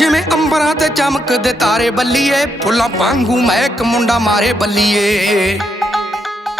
ਜਿਵੇਂ ਅੰਬਰਾਂ ਤੇ ਚਮਕਦੇ ਤਾਰੇ ਬੱਲੀਏ, ਫੁੱਲਾਂ ਵਾਂਗੂ ਮਹਿਕ ਮੁੰਡਾ ਮਾਰੇ ਬੱਲੀਏ।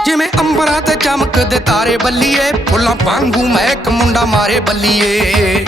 ਜਿਵੇਂ ਅੰਬਰਾਂ ਤੇ ਚਮਕਦੇ ਤਾਰੇ ਬੱਲੀਏ, ਫੁੱਲਾਂ ਵਾਂਗੂ ਮਹਿਕ ਮੁੰਡਾ ਮਾਰੇ ਬੱਲੀਏ।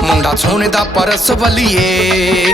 ਮੁੰਡਾ ਸੋਨੇ ਦਾ ਪਰਸ ਬੱਲੀਏ,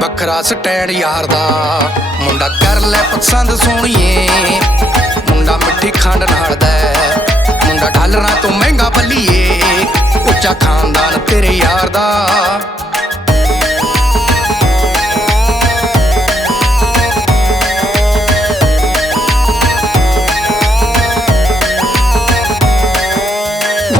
ਵੱਖਰਾ ਸਟੈਂਡ ਯਾਰ ਦਾ। ਮੁੰਡਾ ਕਰ ਲੈ ਪਸੰਦ ਸੋਹਣੀਏ, ਮੁੰਡਾ ਮਿੱਠੀ ਖੰਡ ਨਾਲ ਦਾ। ਮੁੰਡਾ ਡਾਲਰਾਂ ਤੋਂ ਮਹਿੰਗਾ ਬੱਲੀਏ, ਉੱਚਾ ਖਾਨਦਾਨ ਤੇਰੇ ਯਾਰ ਦਾ।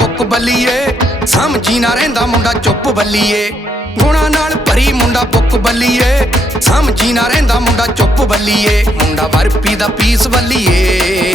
ਭਰੀ ਬੱਲੀਏ। ਸਮਝੀ ਨਾ ਰਹਿੰਦਾ ਮੁੰਡਾ ਚੁੱਪ ਬੱਲੀਏ। ਗੁਣਾ ਨਾਲ ਭਰੀ ਮੁੰਡਾ ਪੁੱਕ ਬੱਲੀਏ। ਸਮਝੀ ਨਾ ਰਹਿੰਦਾ ਮੁੰਡਾ ਚੁੱਪ ਬੱਲੀਏ। ਮੁੰਡਾ ਬਰਫੀ ਦਾ ਪੀਸ ਬੱਲੀਏ।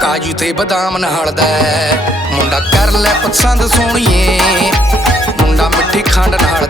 ਕਾਜੂ ਤੇ ਬਦਾਮ ਨਾਲ ਦਾ ਮੁੰਡਾ ਕਰ ਲੈ ਪਸੰਦ ਸੋਹਣੀਏ। ਮੁੰਡਾ ਮਿੱਠੀ ਖੰਡ ਨਾਲ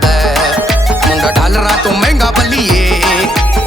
ਮੁੰਡਾ ਡਾਲਰਾਂ ਤੋਂ ਮਹਿੰਗਾ ਬੱਲੀਏ।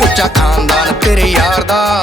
ਉੱਚਾ ਖਾਨਦਾਨ ਤੇਰੇ ਯਾਰ ਦਾ।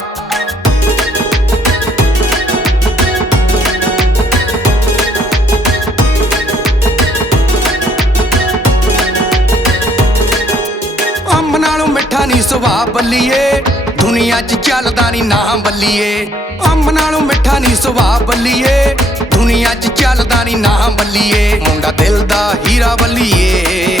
ਮਿੱਠਾ ਨਹੀਂ ਸੁਭਾਅ ਬੱਲੀਏ। ਦੁਨੀਆ 'ਚ ਚੱਲਦਾ ਨਹੀਂ ਨਾ ਬੱਲੀਏ। ਅੰਬ ਨਾਲੋਂ ਮਿੱਠਾ ਨਹੀਂ ਸੁਭਾਅ ਬੱਲੀਏ। ਦੁਨੀਆ 'ਚ ਚੱਲਦਾ ਨਹੀਂ ਨਾ ਬੱਲੀਏ। ਮੁੰਡਾ ਦਿਲ ਦਾ ਹੀਰਾ ਬੱਲੀਏ।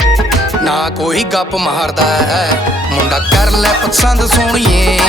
ਨਾ ਕੋਈ ਗੱਪ ਮਾਰਦਾ ਹੈ। ਮੁੰਡਾ ਕਰ ਲੈ ਪਸੰਦ ਸੋਹਣੀਏ।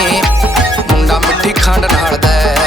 ਮੁੰਡਾ ਮਿੱਠੀ ਖੰਡ ਨਾਲਦਾ ਹੈ।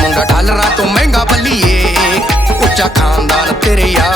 ਮੁੰਡਾ ਡਾਲਰਾਂ ਤੋਂ ਮਹਿੰਗਾ ਬੱਲੀਏ। ਉੱਚਾ ਖਾਨਦਾਨ ਤੇਰੇ ਯਾਰ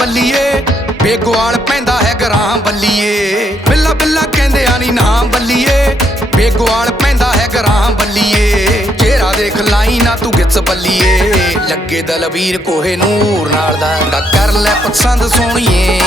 ਬੱਲੀਏ। ਬੇਗਵਾਲ ਪੈਂਦਾ ਹੈ ਗਰਾਂ ਬੱਲੀਏ। ਬਿੱਲਾ ਬਿੱਲਾ ਕਹਿੰਦੇ ਆ ਨੀ ਨਾ ਬੱਲੀਏ। ਬੇਗਵਾਲ ਪੈਂਦਾ ਹੈ ਗਰਾਂ ਬੱਲੀਏ। ਚਿਹਰਾ ਦੇਖ ਲਾਈ ਤੂੰ ਗਿੱਸ ਬੱਲੀਏ। ਲੱਗੇ ਦਲਵੀਰ ਕੋਹੇ ਨੂਰ ਨਾਲ ਦਾ ਮੁੰਡਾ ਕਰ ਲੈ ਪਸੰਦ ਸੋਹਣੀਏ।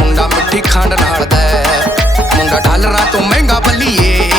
ਮੁੰਡਾ ਮਿੱਠੀ ਖੰਡ ਨਾਲ ਦਾ ਮੁੰਡਾ ਡਾਲਰਾਂ ਤੋਂ ਮਹਿੰਗਾ ਬੱਲੀਏ।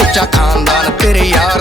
ਉੱਚਾ ਖਾਨਦਾਨ ਤੇਰੇ ਯਾਰ